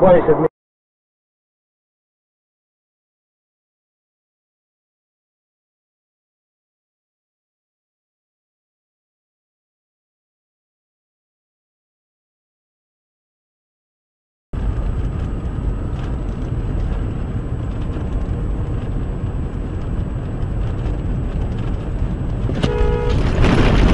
ضعف ابن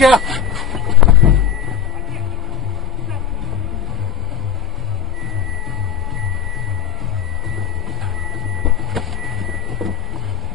адми-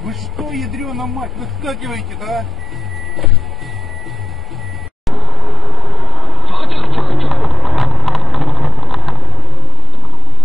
Вы что, ядрена мать, выскакиваете-то, а?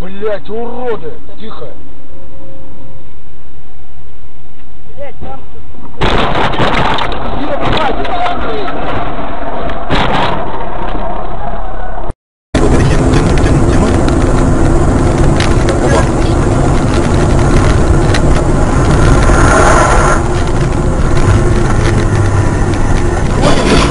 Блять, уроды! Тихо! Блять, там Vira pra